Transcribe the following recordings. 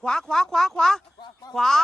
ขวาขวาขวาขวาขวา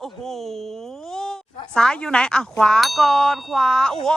โอ้โหซ้ายอยู่ไหนอะขวาก่อนขวาโอ้โห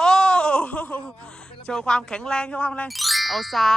โชว์ความแข็งแรงโชว์ความแรงเอาซ้า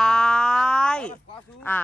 ยอะ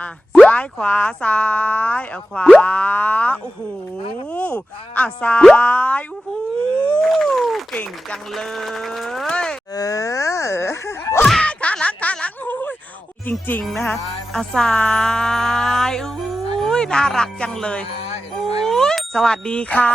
อะซ้ายขวาซ้ายเอาขวาโอ้โหอะซ้ายโอ้โหเก่งจังเลย เออว้ายขาหลังขาหลังอุ้ย จริง ๆ นะคะอาซายอุ้ยน่ารักจังเลยอุ้ยสวัสดีค่ะ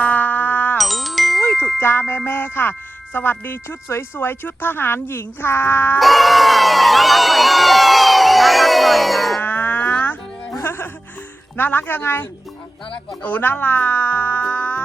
อุ้ยถูกจ้าแม่แม่ๆค่ะ สวัสดีชุดสวยๆชุดทหารหญิงค่ะน่ารักหน่อยนะน่ารักยังไงน่ารักก่อนโอ้น่ารั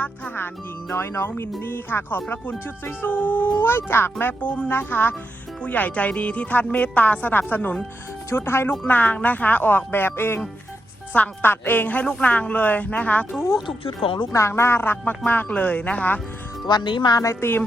กทหารหญิงน้อยน้องมินนี่ค่ะ ขอบพระคุณชุดสวยๆจากแม่ปุ้มนะคะ ผู้ใหญ่ใจดีที่ท่านเมตตาสนับสนุนชุดให้ลูกนางนะคะ ออกแบบเองสั่งตัดเองให้ลูกนางเลยนะคะ ทุกทุกชุดของลูกนางน่ารักมาก ๆเลยนะคะ วันนี้มาในทีม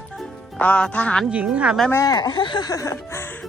ทหารหญิงค่ะแม่แม่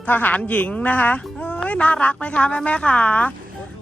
ทหารหญิงนะคะเฮ้ยน่ารักไหมคะแม่แม่ๆค่ะ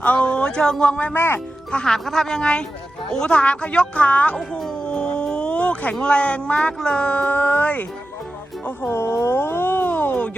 โอ้เชิงงวงแม่แม่ทหารเขาทำยังไงอู้ทหารเขายกขาโอ้โหแข็งแรงมากเลย โอ้โห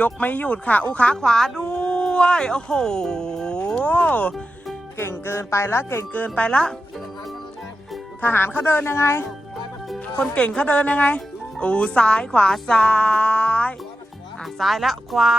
ยกไม่หยุดค่ะ อู้ขาขวาด้วย โอ้โห เก่งเกินไปแล้วเก่งเกินไปแล้วทหารเขาเดินยังไง คนเก่งเขาเดินยังไง อู้ซ้ายขวาซ้าย อะซ้ายแล้วขวา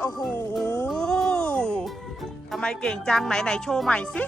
โอ้โหทำไมเก่งจังไหนไหนโชว์ใหม่สิ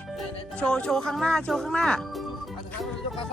โชว์โชว์ข้างหน้า โชว์ข้างหน้า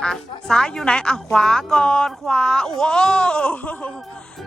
อะซ้ายอยู่ไหนอะขวาก่อนขวา โอ้โห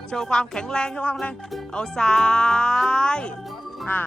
โชว์ความแข็งแรงโชว์ความแรง เอาซ้าย อะ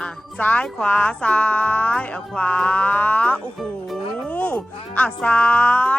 อะ ซ้ายขวาซ้าย เอาขวา โอ้โห อะ ซ้า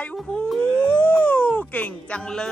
ย โอ้โห เก่งจังเล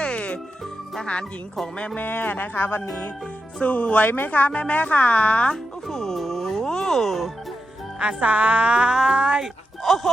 ย ทหารหญิงของแม่ๆนะคะ วันนี้ สวยไหมคะ แม่ๆค่ะโอ้โห อะ ซ้าย โอ้โห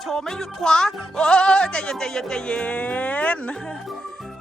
โชว์ไม่หยุดขวาเออใจเย็นใจเย็นใจเย็น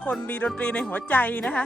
คนมีดนตรีในหัวใจนะคะ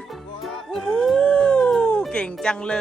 อู้หูเก่งจังเล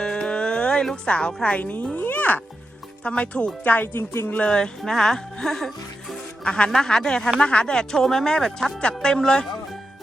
ย ลูกสาวใครเนี่ยทำไมถูกใจจริง ๆเลยนะคะอาหารหน้าหาแดดหันหน้าหาแดดโชว์แม่แม่ๆแบบชัดจัดเต็มเลย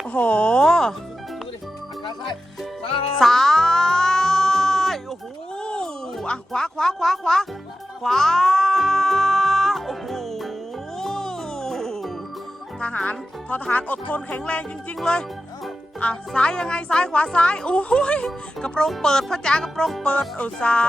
โอ้โหดูดิซ้ายซ้ายซ้ายโอ้โหอะขวาขวาขวาขวาขวา ทหารทอทหารอดทนแข็งแรงจริง ๆ เลยอะซ้ายยังไงซ้ายขวาซ้ายโอ้ยกระโปรงเปิดพ่อจ๋ากระโปรงเปิดเออซ้า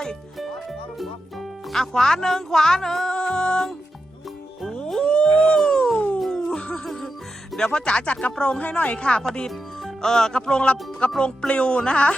ยอะขวาหนึ่งขวาหนึ่งโอ้เดี๋ยวพ่อจ๋าจัดกระโปรงให้หน่อยค่ะ พอดีเออกระโปรงละกระโปรงปลิวนะคะ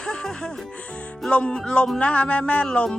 ลมลมนะคะแม่แม่ลม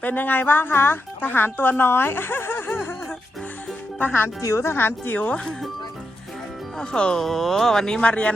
เป็นยังไงบ้างคะ ทหารตัวน้อย ทหารจิ๋วทหารจิ๋วโอ้โห วันนี้มาเรียน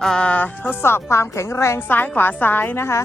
เอ่อทดสอบความแข็งแรงซ้ายขวาซ้ายนะคะ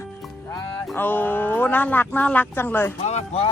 โอ้ น่ารักน่ารักจังเลยขวามาขวา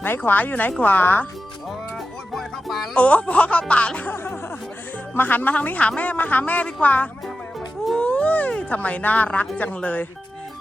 ไหนขวาอยู่ไหนขวา โอ้ยพ่อยเข้าป่าแล้วโอ้พอเข้าป่าแล้ว มาหันมาทางนี้หาแม่มาหาแม่ดีกว่าอุ้ยทำไมน่ารักจังเลย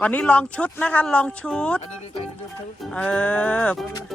วันนี้ลองชุดนะคะ ลองชุด เออ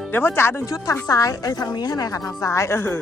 เดี๋ยวพ่อจ๋าดึงชุดทางซ้ายเอ้ยทางนี้ให้หน่อยค่ะทางซ้าย เออ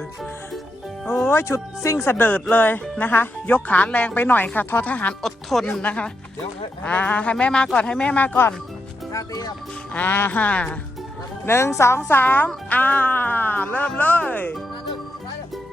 โอ้ยชุดซิ่งเสดิร์ดเลยนะคะ ยกขาแรงไปหน่อยค่ะทอทหารอดทนนะคะเดี๋ยวอ่าให้แม่มาก่อนให้แม่มาก่อนชาเตียมอ่าฮะหนึ่งสองสามอ่า เริ่มเลย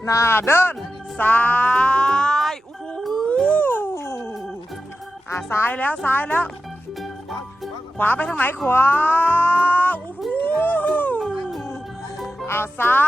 หน้าเดินซ้ายอู้หูอ่าซ้ายแล้วซ้ายแล้ว ขวาไปทางไหนขวาอู้หูอ่าซ้า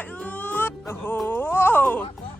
ยอืดโอ้โห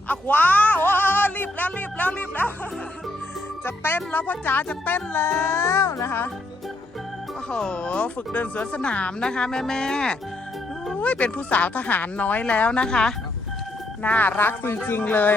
อ่าขวาโอ้รีบแล้วรีบแล้วรีบแล้ว จะเต้นแล้วพ่อจ๋าจะเต้นแล้วนะคะโอ้โหฝึกเดินสวนสนามนะคะ แม่แม่อุ้ยเป็นผู้สาวทหารน้อยแล้วนะคะ น่ารักจริงๆเลย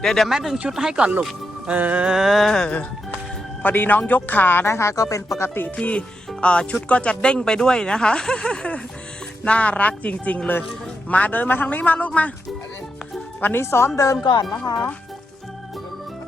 เดี๋ยวเดี๋ยวแม่ดึงชุดให้ก่อนลูก เออ พอดีน้องยกขานะคะ ก็เป็นปกติที่เอ่อชุดก็จะเด้งไปด้วยนะคะ น่ารักจริง ๆ เลย มาเดินมาทางนี้มาลูกมา วันนี้ซ้อมเดินก่อนนะคะ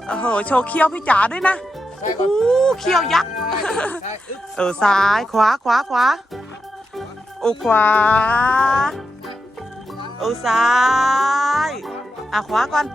โอ้โหโชว์เขี้ยวพี่จ๋าด้วยนะซ้ายก่โอ้อนโหเขี้ยวยักษ์ซ้ายอึ๊บเออซ้ายขวาขวาขวาโอ้ขวาเออซ้ายอะขวาก่อน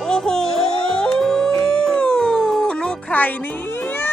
โอ้โหลูก ใครเนี่ย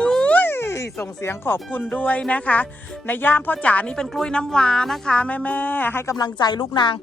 อุ้ยส่งเสียงขอบคุณด้วยนะคะ ในย่ามพ่อจ๋านี่เป็นกล้วยน้ำว้านะคะแม่แม่ให้กำลังใจลูกนาง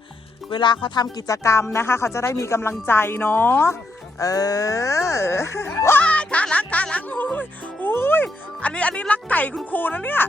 เวลาเขาทำกิจกรรมนะคะ เขาจะได้มีกำลังใจเนาะเออว้ายขาหลังขาหลังอุ้ยอุ้ยอันนี้อันนี้รักไก่คุณครูนะเนี่ย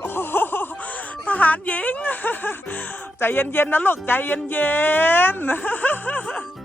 โอ้ทหารหญิง ใจเย็นๆนะลูกใจเย็นๆ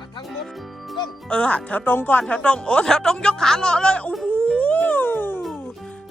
ต้องเออแถวตรงก่อนแถวตรงโอ้แถวตรงยกขาเลาะเลยโอ้โห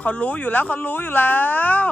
เขารู้อยู่แล้วเขารู้อยู่แล้ว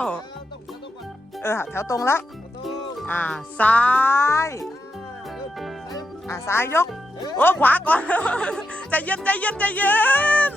ต้องต้องก่อนเออแถวตรงแล้วต้องอ่าซ้ายอ่าซ้ายยกโอ้ขวาก่อนใจเย็นใจเย็นใจเย็น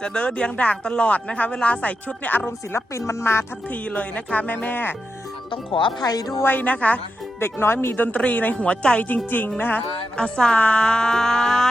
จะเดินเดียงด่างตลอดนะคะ เวลาใส่ชุดเนี่ยอารมณ์ศิลปินมันมาทันทีเลยนะคะ แม่แม่ๆ ต้องขออภัยด้วยนะคะ เด็กน้อยมีดนตรีในหัวใจจริง ๆ นะคะอาซ้า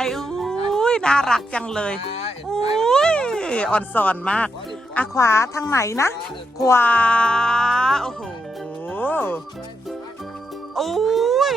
ยอุ้ยน่ารักจังเลยอุ้ยอ่อนสอนมากอะขวาทางไหนนะ ขวา โอ้โหอุ้ย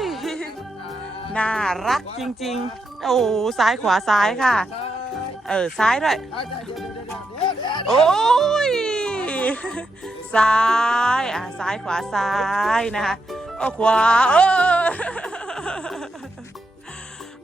น่ารักจริง ๆ โอ้ซ้ายขวาซ้ายค่ะ เออซ้ายด้วย โอ้ย ซ้ายอะซ้ายขวาซ้ายนะคะโอ้ขวาเออ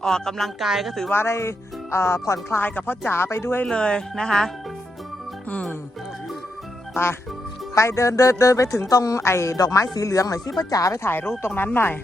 ออกกำลังกายก็ถือว่าได้เอ่อผ่อนคลายกับพ่อจ๋าไปด้วยเลยนะคะ อืมไปไปเดินเดินเดินไปถึงตรงไอ้ดอกไม้สีเหลืองหน่อยสิพ่อจ๋าไปถ่ายรูปตรงนั้นหน่อย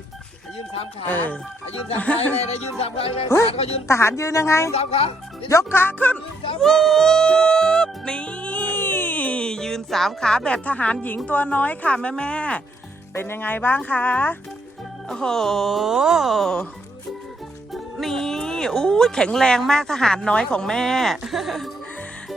ยืนสามขาเออยืนสามขาเลยนะยืนสามขาเลยเฮ้ยขายืนทหารยืนยังไงสามขายกขาขึ้นสามวูบนี่ยืน สามขาแบบทหารหญิงตัวน้อยค่ะแม่แม่เป็นยังไงบ้างคะ โอ้โห นี่อู้แข็งแรงมากทหารน้อยของแม่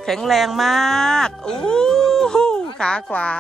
แข็งแรงมากอู้ขาขวา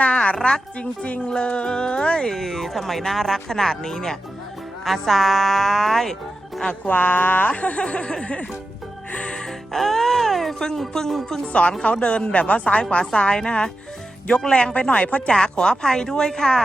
น่ารักจริง ๆ เลยทำไมน่ารักขนาดนี้เนี่ยอาซ้ายอาขวา พิ่งเพิ่งสอนเขาเดินแบบว่าซ้ายขวาซ้ายนะคะ ยกแรงไปหน่อยพ่อจ๋าขออภัยด้วยค่ะ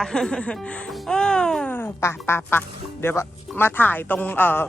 ป่ะป่ะป่ะเดี๋ยวมาถ่ายตรงเอ่อ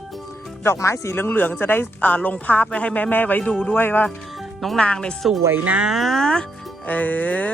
ดอกไม้สีเหลืองๆ จะได้อลงภาพไว้ให้แม่ๆไว้ดูด้วยว่า น้องนางเนี่ยสวยนะ เอ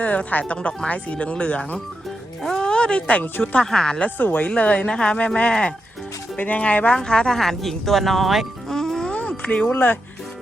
อ ถ่ายตรงดอกไม้สีเหลืองๆ เออ ได้แต่งชุดทหารและสวยเลยนะคะแม่ๆ เป็นยังไงบ้างคะทหารหญิงตัวน้อย อืมพลิ้วเลย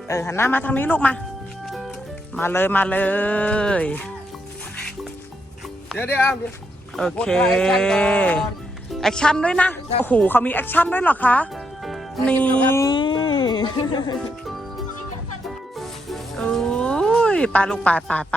เออหันหน้ามาทางนี้ลูกมา มาเลยมาเลย เดี๋ยวเดี๋ยวเอาเดี๋ยวโอเคกดไลค์กันก่อนแอคชั่นด้วยนะ โอ้โหเขามีแอคชั่นด้วยเหรอคะ นี่โอ้ยไปลูกไปไปไป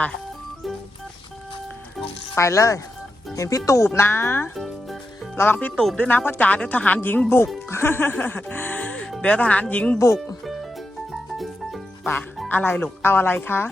ไปเลย เห็นพี่ตูบนะ ระวังพี่ตูบด้วยนะเพ่อจ๋าเดี๋ยวทหารหญิงบุก เดี๋ยวทหารหญิงบุกป่ะอะไรลูก เอาอะไรคะ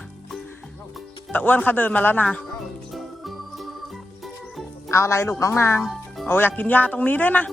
ตะอ้วนเขาเดินมาแล้วนะ เอาอะไรลูกน้องนาง โอ้อยากกินหญ้าตรงนี้ด้วยนะ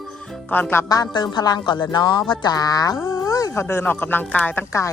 ก่อนกลับบ้านเติมพลังก่อนเลยเนาะพ่อจ๋าเฮ้ยเขาเดินออกกำลังกายตั้งไกล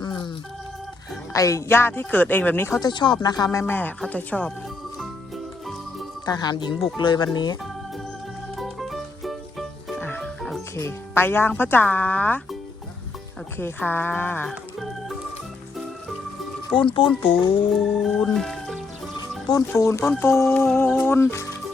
อืม ไอ้หญ้าที่เกิดเองแบบนี้เขาจะชอบนะคะ แม่แม่เขาจะชอบ ทหารหญิงบุกเลยวันนี้อะโอเค ไปย่างพ่อจ๋า โอเคค่ะ ปูนปูนปูนปูนปูนปูนปูน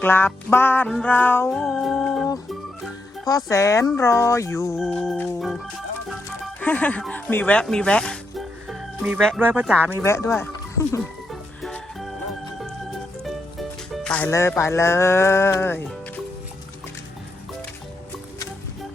กลับบ้านเราพ่อแสนรออยู่ มีแวะมีแวะ มีแวะด้วยพ่อจ๋ามีแวะด้วย ไปเลยไปเลย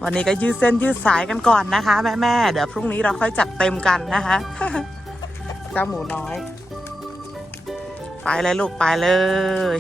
วันนี้ก็ยืดเส้นยืดสายกันก่อนนะคะ แม่แม่เดี๋ยวพรุ่งนี้เราค่อยจัดเต็มกันนะคะ เจ้าหมูน้อย ไปเลยลูกไปเลย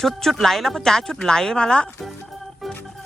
ชุดชุดไหลแล้วพ่อจ๋าชุดไหลมาแล้ว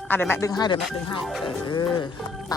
อะเดี๋ยวแม่ดึงให้เดี๋ยวแม่ดึงให้เออไป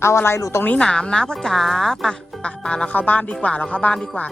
เอาอะไรลูกตรงนี้หนามนะพ่อจ๋าไปไปไปเราเข้าบ้านดีกว่า เราเข้าบ้านดีกว่า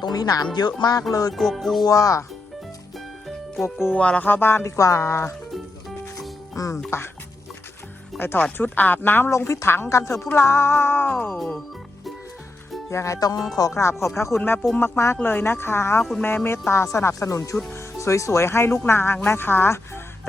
ตรงนี้หนามเยอะมากเลยกลัวกลัวกลัวกลัวเราเข้าบ้านดีกว่า อืมไปไปถอดชุดอาบน้ำลงพิถังกันเถอะผู้เรา ยังไงต้องขอกราบขอบพระคุณแม่ปุ้มมาก ๆ เลยนะคะ คุณแม่เมตตาสนับสนุนชุดสวย ๆ ให้ลูกนางนะคะ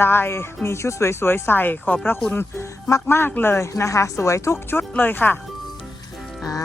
ได้มีชุดสวย ๆ ใส่ขอบพระคุณมาก ๆ เลยนะคะ สวยทุกชุดเลยค่ะอ่า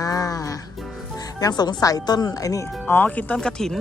ยังสงสัยต้นไอ้นี่อ๋อกินต้นกระถิน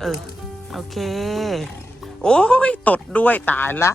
เออ โอเค โอ้ยตดด้วยตายละ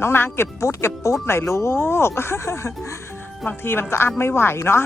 น้องนางเก็บปุ๊ดเก็บปุ๊ดหน่อยลูก บางทีมันก็อัดไม่ไหวเนาะ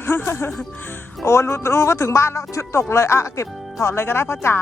โอ้รู้รู้ก็ถึงบ้านแล้วชุดตกเลยอะเก็บถอดเลยก็ได้พ่อจ๋า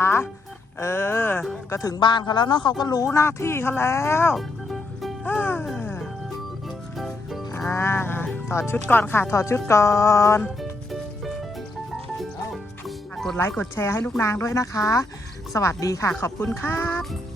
เออ ก็ถึงบ้านเขาแล้วเนาะเขาก็รู้หน้าที่เขาแล้วอ่าถอดชุดก่อนค่ะ ถอดชุดก่อนกดไลค์กดแชร์ให้ลูกนางด้วยนะคะ สวัสดีค่ะ ขอบคุณครับ